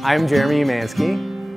I'm Jeremy Umansky,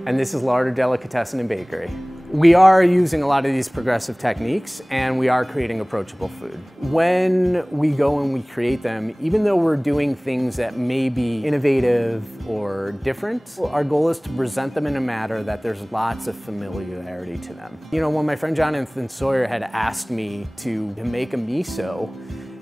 and this is Larder Delicatessen and Bakery. We are using a lot of these progressive techniques and we are creating approachable food. When we go and we create them, even though we're doing things that may be innovative or different, our goal is to present them in a manner that there's lots of familiarity to them. You know, when my friend Jonathan Sawyer had asked me to, make a miso,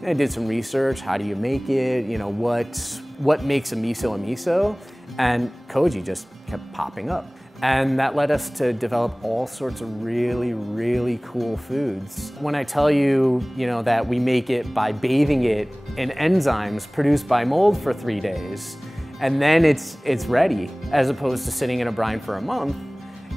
I did some research, how do you make it, you know, what, what makes a miso a miso, and koji just kept popping up. And that led us to develop all sorts of really, really cool foods. When I tell you, you know, that we make it by bathing it in enzymes produced by mold for three days, and then it's, it's ready, as opposed to sitting in a brine for a month,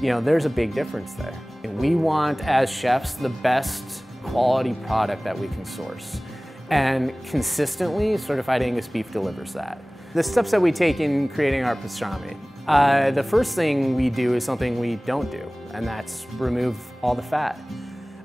you know, there's a big difference there. We want, as chefs, the best quality product that we can source. And consistently, Certified Angus Beef delivers that. The steps that we take in creating our pastrami. Uh, the first thing we do is something we don't do, and that's remove all the fat.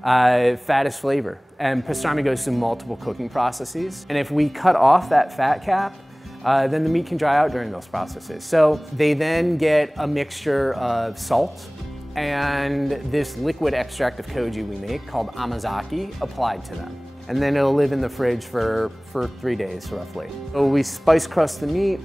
Uh, fat is flavor, and pastrami goes through multiple cooking processes. And if we cut off that fat cap, uh, then the meat can dry out during those processes. So they then get a mixture of salt and this liquid extract of koji we make called amazake applied to them. And then it'll live in the fridge for, for three days roughly. So we spice crust the meat,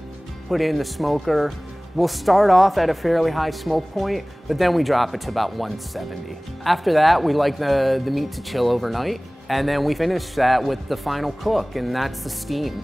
put in the smoker, We'll start off at a fairly high smoke point, but then we drop it to about 170. After that, we like the, the meat to chill overnight, and then we finish that with the final cook, and that's the steam.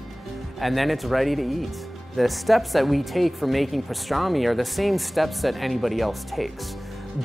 And then it's ready to eat. The steps that we take for making pastrami are the same steps that anybody else takes.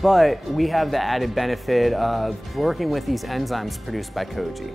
But we have the added benefit of working with these enzymes produced by Koji.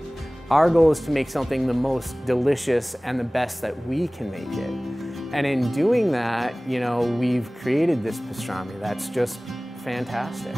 Our goal is to make something the most delicious and the best that we can make it. And in doing that, you know, we've created this pastrami that's just fantastic.